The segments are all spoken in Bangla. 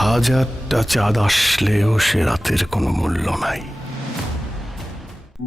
হাজারটা চাঁদ আসলেও সে রাতের কোনো মূল্য নাই।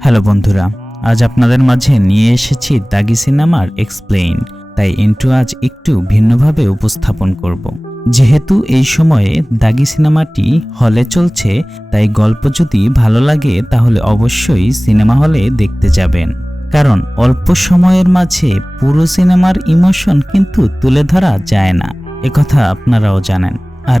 হ্যালো বন্ধুরা, আজ আপনাদের মাঝে নিয়ে এসেছি দাগি সিনেমার এক্সপ্লেইন তাই ইন্টু আজ একটু ভিন্নভাবে উপস্থাপন করব। যেহেতু এই সময়ে দাগি সিনেমাটি হলে চলছে, তাই গল্প যদি ভালো লাগে তাহলে অবশ্যই সিনেমা হলে দেখতে যাবেন। কারণ অল্প সময়ের মাঝে পুরো সিনেমার ইমোশন কিন্তু তুলে ধরা যায় না। একথা আপনারাও জানেন। আর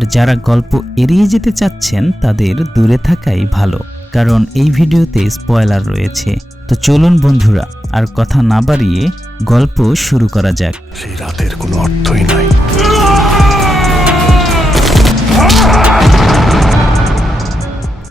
যারা গল্প এড়িয়ে যেতে চাচ্ছেন তাদের দূরে থাকাই ভালো কারণ এই ভিডিওতে স্পয়লার রয়েছে। তো চলুন বন্ধুরা আর কথা না বাড়িয়ে গল্প শুরু করা যাক। সেই রাতের কোনো অর্থই নাই।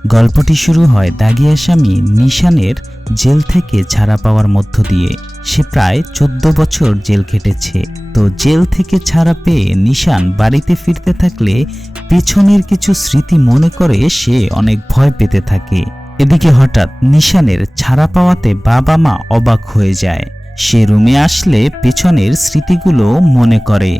গল্পটি শুরু হয় দাগিয়া স্বামী নিশানের জেল থেকে ছাড়া পাওয়ার মধ্য দিয়ে। সে প্রায় চোদ্দ বছর জেল খেটেছে। তো জেল থেকে ছাড়া পেয়ে নিশান বাড়িতে ফিরতে থাকলে পেছনের কিছু স্মৃতি মনে করে সে অনেক ভয় পেতে থাকে। এদিকে হঠাৎ নিশানের ছাড়া পাওয়াতে বাবা মা অবাক হয়ে যায়। সে রুমে আসলে পেছনের স্মৃতিগুলো মনে করে।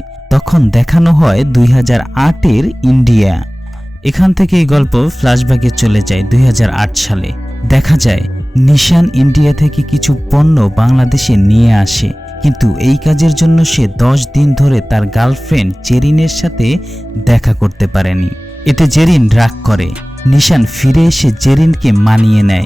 তখন দেখানো হয় দুই হাজার আট এর ইন্ডিয়া। এখান থেকে এই গল্প ফ্ল্যাশব্যাকে চলে যায় দুই হাজার আট সালে। দেখা যায় নিশান ইন্ডিয়া থেকে কিছু পণ্য বাংলাদেশে নিয়ে আসে। কিন্তু এই কাজের জন্য সে দশ দিন ধরে তার গার্লফ্রেন্ড জেরিনের সাথে দেখা করতে পারেনি। এতে জেরিন রাগ করে। নিশান ফিরে এসে জেরিনকে মানিয়ে নেয়।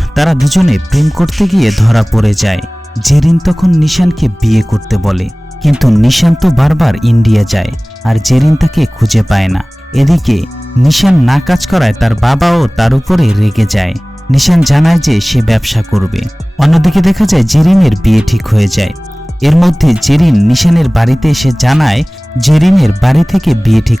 তারা দুজনে প্রেম করতে গিয়ে ধরা পড়ে যায়। জেরিন তখন নিশানকে বিয়ে করতে বলে। কিন্তু নিশান তো বারবার ইন্ডিয়া যায়, আর জেরিন তাকে খুঁজে পায় না। এদিকে নিশান না কাজ করায় তার বাবাও তার উপরে রেগে যায়। নিশান জানায় যে সে ব্যবসা করবে। অন্যদিকে দেখা যায় জেরিনের বিয়ে ঠিক হয়ে যায়। এর মধ্যে জেরিন নিশানের বাড়িতে এসে জানায় জেরিনের বাড়ি থেকে বিয়ে ঠিক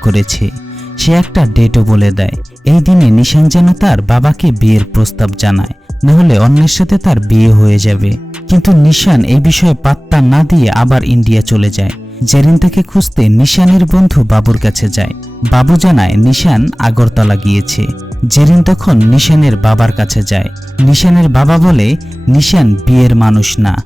করেছে। সে একটা ডেটও বলে দেয়। এই দিনে নিশান যেন তার বাবাকে বিয়ের প্রস্তাব জানায় নাহলে অন্যের সাথে তার বিয়ে হয়ে যাবে। কিন্তু নিশান এই বিষয়ে পাত্তা না দিয়ে আবার ইন্ডিয়া চলে যায়। জেরিন তাকে খুঁজতে নিশানের বন্ধু বাবুর কাছে যায়। বাবু জানায়, নিশান আগরতলা গিয়েছে। জেরিন তখন নিশানের বাবার কাছে যায়। নিশানের বাবা বলে, নিশান বিয়ের মানুষ না,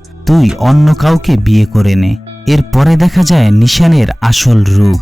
তুই অন্য কাউকে বিয়ে করে নে। এরপরে দেখা যায় নিশানের আসল রূপ।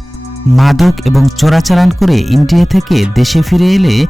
মাদক এবং চোরাচালান করে ইন্ডিয়া থেকে দেশে ফিরে এলে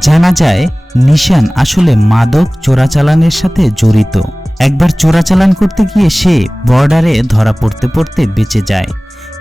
জানা যায়, নিশান আসলে মাদক চোরাচালানের সাথে জড়িত। একবার চোরাচালান করতে গিয়ে সে বর্ডারে ধরা পড়তে পড়তে বেঁচে যায়।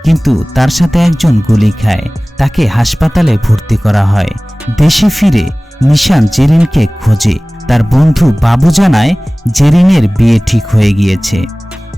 কিন্তু তার সাথে একজন গুলি খায়। তাকে হাসপাতালে ভর্তি করা হয়। দেশে ফিরে নিশান জেরিনকে খোঁজে। তার বন্ধু বাবু জানায়, জেরিনের বিয়ে ঠিক হয়ে গিয়েছে।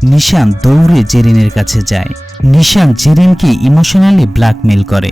নিশান দৌড়ে জেরিনের কাছে যায়। নিশান জেরিনকে ইমোশনালি ব্ল্যাকমেল করে।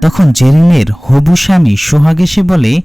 তখন জেরিনের হবু স্বামী সোহাগ এসে বলে,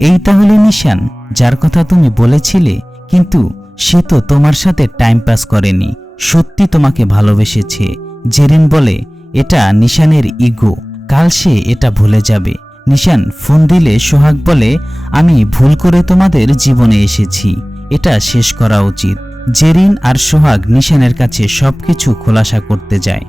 এই তাহলে নিশান, যার কথা তুমি বলেছিলে, কিন্তু সে তো তোমার সাথে টাইম পাস করেনি। সত্যি তোমাকে ভালোবেসেছে। জেরিন বলে, এটা নিশানের ইগো। কাল সে এটা ভুলে যাবে। নিশান ফোন দিলে সোহাগ বলে, আমি ভুল করে তোমাদের জীবনে এসেছি। এটা শেষ করা উচিত। জেরিন আর সোহাগ নিশানের কাছে সবকিছু খোলাসা করতে যায়।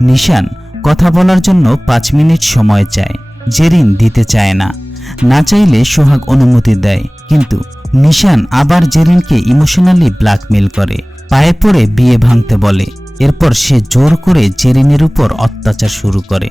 নিশান কথা বলার জন্য পাঁচ মিনিট সময় চায়। জেরিন দিতে চায় না। না চাইলে সোহাগ অনুমতি দেয়। কিন্তু নিশান আবার জেরিনকে ইমোশনালি ব্ল্যাকমেল করে। পায়ে পড়ে বিয়ে ভাঙতে বলে। এরপর সে জোর করে জেরিনের উপর অত্যাচার শুরু করে।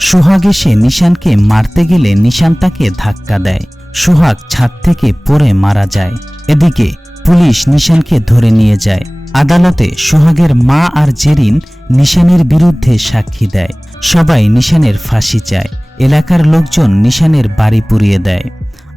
সোহাগ এসে নিশানকে মারতে গেলে নিশান তাকে ধাক্কা দেয়। সোহাগ ছাদ থেকে পড়ে মারা যায়। এদিকে পুলিশ নিশানকে ধরে নিয়ে যায়। আদালতে সোহাগের মা আর জেরিন নিশানের বিরুদ্ধে সাক্ষী দেয়। সবাই নিশানের ফাঁসি চায়। এলাকার লোকজন নিশানের বাড়ি পুড়িয়ে দেয়।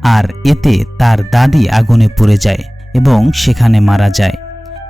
আর এতে তার দাদি আগুনে পুড়ে যায় এবং সেখানে মারা যায়।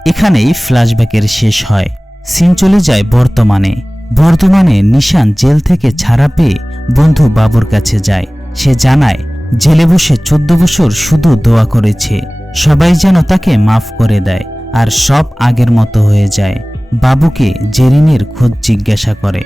এখানেই ফ্ল্যাশব্যাকের শেষ হয়। সিন চলে যায় বর্তমানে। বর্তমানে নিশান জেল থেকে ছাড়া পেয়ে বন্ধু বাবুর কাছে যায়। সে জানায়, জেলে বসে চোদ্দ বছর শুধু দোয়া করেছে। সবাই যেন তাকে মাফ করে দেয়, আর সব আগের মতো হয়ে যায়। বাবুকে জেরিনের খোঁজ জিজ্ঞাসা করে।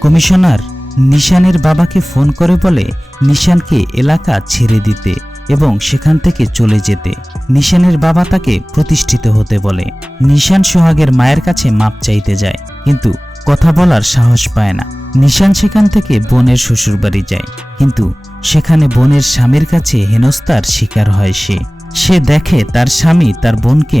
কমিশনার নিশানের বাবাকে ফোন করে বলে, নিশানকে এলাকা ছেড়ে দিতে। এবং সেখান থেকে চলে যেতে নিশানের বাবা তাকে প্রতিষ্ঠিত হতে বলে। নিশান সোহাগের মায়ের কাছে মাপ চাইতে যায়, কিন্তু কথা বলার সাহস পায় না। নিশান সেখান থেকে বোনের শ্বশুরবাড়ি যায়, কিন্তু সেখানে বোনের স্বামীর কাছে হেনস্তার শিকার হয় সে। সে দেখে তার স্বামী তার বোনকে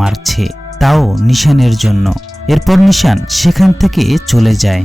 মারছে, তাও নিশানের জন্য। এরপর নিশান সেখান থেকে চলে যায়।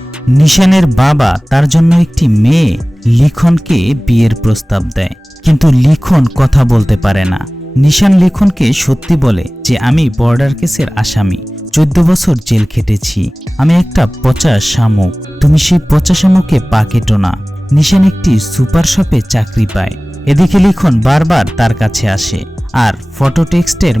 নিশানের বাবা তার জন্য একটি মেয়ে লিখনকে বিয়ের প্রস্তাব দেয়। কিন্তু লিখন কথা বলতে পারে না। নিশান লিখনকে সত্যি বলে যে আমি বর্ডার কেসের আসামি। চোদ্দ বছর জেল খেটেছি। আমি একটা পচা শামুক। তুমি সেই পচা শামুকে পা কেটো না। নিশান একটি সুপার শপে চাকরি পায়। এদিকে লিখন বারবার তার কাছে আসে আর ফটো টেক্সটের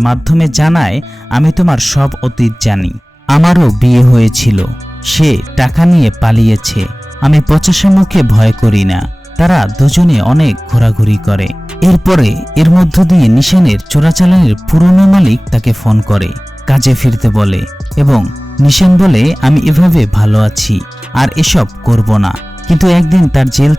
মাধ্যমে জানায়, আমি তোমার সব অতীত জানি। আমারও বিয়ে হয়েছিল। সে টাকা নিয়ে পালিয়েছে। আমি পচাশা মুখে ভয় করি না। তারা দুজনে অনেক ঘোরাঘুরি করে। এরপরে এর মধ্য দিয়ে নিশানের চোরাচালানের পুরনো মালিক তাকে ফোন করে, কাজে ফিরতে বলে এবং নিশান বলে, আমি এভাবে ভালো আছি, আর এসব করব না। কিন্তু একদিন তার জেল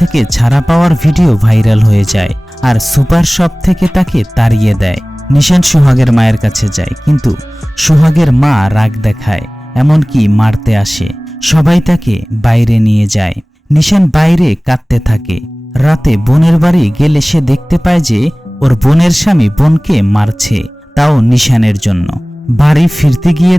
থেকে ছাড়া পাওয়ার ভিডিও ভাইরাল হয়ে যায় আর সুপার শপ থেকে তাকে তাড়িয়ে দেয়। নিশান সোহাগের মায়ের কাছে যায়, কিন্তু সোহাগের মা রাগ দেখায়, এমনকি মারতে আসে। সবাই তাকে বাইরে নিয়ে যায়। নিশান বাইরে কাঁদতে থাকে। রাতে বোনের বাড়ি গেলে সে দেখতে পায় যে ওর বোনের স্বামী বোনকে মারছে, তাও নিশানের জন্য। বাড়ি ফিরতে গিয়ে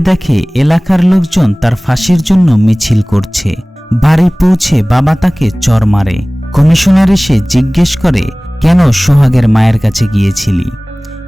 দেখে এলাকার লোকজন তার ফাঁসির জন্য মিছিল করছে। বাড়ি পৌঁছে বাবা তাকে চর মারে। কমিশনার এসে জিজ্ঞেস করে, কেন সোহাগের মায়ের কাছে গিয়েছিলি?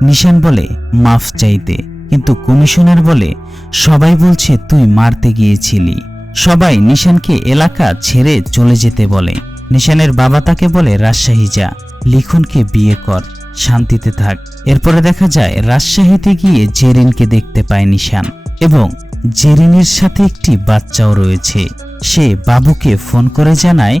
নিশান বলে, মাফ চাইতে। কিন্তু কমিশনার বলে, সবাই বলছে তুই মারতে গিয়েছিলি। সবাই নিশানকে এলাকা ছেড়ে চলে যেতে বলে। নিশানের বাবা তাকে বলে, রাজশাহী যা, লিখনকে বিয়ে কর, শান্তিতে থাক। এরপরে দেখা যায়, রাজশাহীতে গিয়ে জেরিনকে দেখতে পায় নিশান এবং জেরিনের সাথে একটি বাচ্চাও রয়েছে। সে বাবুকে ফোন করে জানায়,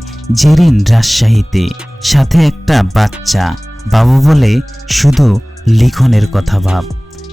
জেরিন রাজশাহীতে। সাথে একটা বাচ্চা। বাবু বলে, শুধু লিখনের কথা ভাব।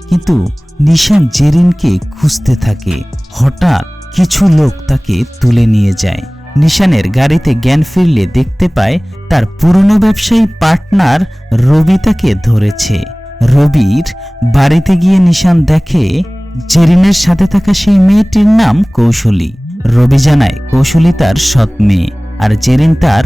কিন্তু নিশান জেরিনকে খুঁজতে থাকে। হঠাৎ কিছু লোক তাকে তুলে নিয়ে যায়। নিশানের গাড়িতে জ্ঞান ফিরলে দেখতে পায়, তার পুরনো ব্যবসায়ী পার্টনার রবি তাকে ধরেছে। রবির বাড়িতে গিয়ে নিশান দেখে জেরিনের সাথে থাকা সেই মেয়েটির নাম কৌশলী। রবি জানায়, কৌশলী তার সৎ মেয়ে আর জেরিন তার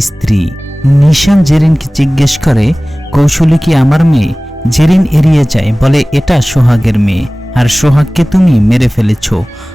স্ত্রী। নিশান জেরিনকে জিজ্ঞেস করে, কৌশলী কি আমার মেয়ে? জেরিন এড়িয়ে যায়, বলে, এটা সোহাগের মেয়ে। আর সোহাগকে তুমি মেরে ফেলেছ।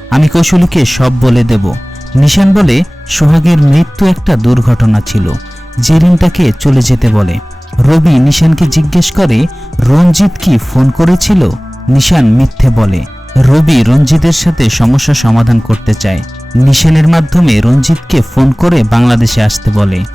আমি কৌশলীকে সব বলে দেব। নিশান বলে, সোহাগের মৃত্যু একটা দুর্ঘটনা ছিল। জেরিন তাকে চলে যেতে বলে। রবি নিশানকে জিজ্ঞেস করে, রঞ্জিত কি ফোন করেছিল? নিশান মিথ্যে বলে, রবি রঞ্জিতের সাথে সমস্যা সমাধান করতে চায়। নিশানের মাধ্যমে রঞ্জিতকে ফোন করে বাংলাদেশে আসতে বলে।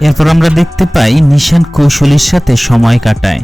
এরপর আমরা দেখতে পাই, নিশান কৌশলীর সাথে সময় কাটায়।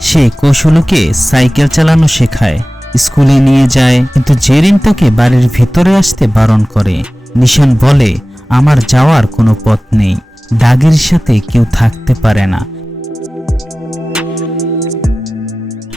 সে কৌশলকে সাইকেল চালানো শেখায়। স্কুলে নিয়ে যায়, কিন্তু জেরিন তাকে বাড়ির ভিতরে আসতে বারণ করে। নিশান বলে, আমার যাওয়ার কোনো পথ নেই। দাগের সাথে কেউ থাকতে পারে না।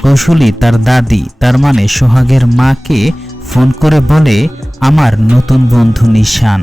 কৌশলী তার দাদি, তার মানে সোহাগের মাকে ফোন করে বলে, আমার নতুন বন্ধু নিশান।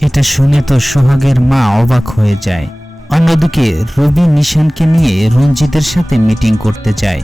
এটা শুনে তো সোহাগের মা অবাক হয়ে যায়। অন্যদিকে রবি নিশানকে নিয়ে রঞ্জিতের সাথে মিটিং করতে যায়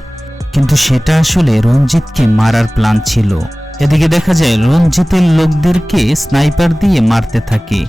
কিন্তু সেটা আসলে রঞ্জিতকে মারার প্ল্যান ছিল। এদিকে দেখা যায়, রঞ্জিতের লোকদেরকে স্নাইপার দিয়ে মারতে থাকে।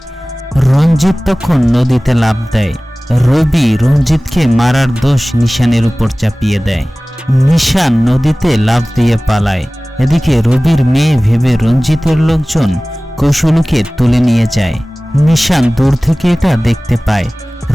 রঞ্জিত তখন নদীতে লাভ দেয়। রবি রঞ্জিতকে মারার দোষ নিশানের উপর চাপিয়ে দেয়। নিশান নদীতে লাভ দিয়ে পালায়। এদিকে রবির মেয়ে ভেবে রঞ্জিতের লোকজন কৌশলকে তুলে নিয়ে যায়। নিশান দূর থেকে এটা দেখতে পায়।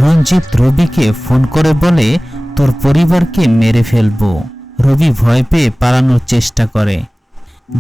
রঞ্জিত রবিকে ফোন করে বলে, তোর পরিবারকে মেরে ফেলব। রবি ভয় পেয়ে পালানোর চেষ্টা করে।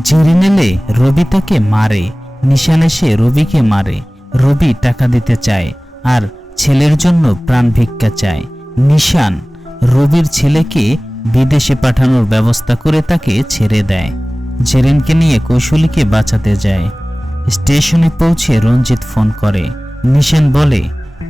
জেরিন এলে রবি তাকে মারে। নিশান এসে রবিকে মারে। রবি টাকা দিতে চায় আর ছেলের জন্য প্রাণ ভিক্ষা চায়। নিশান রবির ছেলেকে বিদেশে পাঠানোর ব্যবস্থা করে তাকে ছেড়ে দেয়। জেরেনকে নিয়ে কৌশলীকে বাঁচাতে যায়। স্টেশনে পৌঁছে রঞ্জিত ফোন করে। নিশান বলে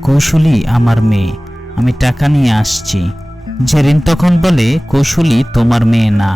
কৌশলী আমার মেয়ে, আমি টাকা নিয়ে আসছি। জেরিন তখন বলে, কৌশলী তোমার মেয়ে না,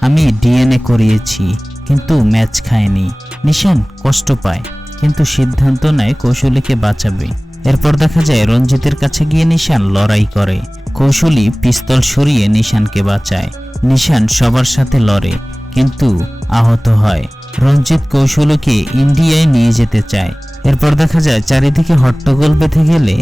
আমি ডিএনএ করিয়েছি, কিন্তু ম্যাচ খায়নি। নিশান কষ্ট পায়, কিন্তু সিদ্ধান্ত নেয় কৌশলীকে বাঁচাবে। এরপর দেখা যায়, রঞ্জিতের কাছে গিয়ে নিশান লড়াই করে। কৌশলী পিস্তল সরিয়ে নিশানকে বাঁচায়। নিশান সবার সাথে লড়ে, কিন্তু আহত হয়। রঞ্জিত কৌশলকে ইন্ডিয়ায় নিয়ে যেতে চায়। এরপর দেখা যায় চারিদিকে হট্টগোল বেঁধে গেলে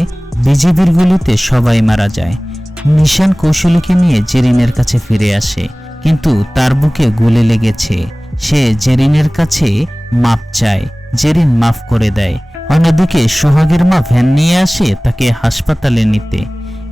বিজেপির গুলিতে সবাই মারা যায়। নিশান কৌশলীকে নিয়ে জেরিনের কাছে ফিরে আসে, কিন্তু তার বুকে গুলি লেগেছে। সে জেরিনের কাছে মাপ চায়, জেরিন মাফ করে দেয়। অন্যদিকে সোহাগের মা ভ্যান নিয়ে আসে তাকে হাসপাতালে নিতে।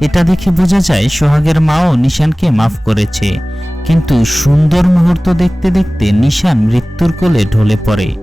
এটা দেখে বোঝা যায় সোহাগের মাও নিশানকে মাফ করেছে। কিন্তু সুন্দর মুহূর্ত দেখতে দেখতে নিশান মৃত্যুর কোলে ঢলে পড়ে।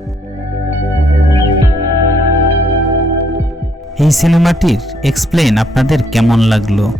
এই সিনেমাটির এক্সপ্লেন আপনাদের কেমন লাগল?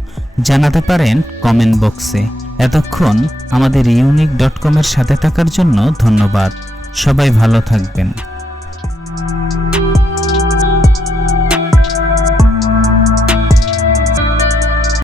জানাতে পারেন কমেন্ট বক্সে। এতক্ষণ আমাদের ইউনিক ডট কমের সাথে থাকার জন্য ধন্যবাদ। সবাই ভালো থাকবেন।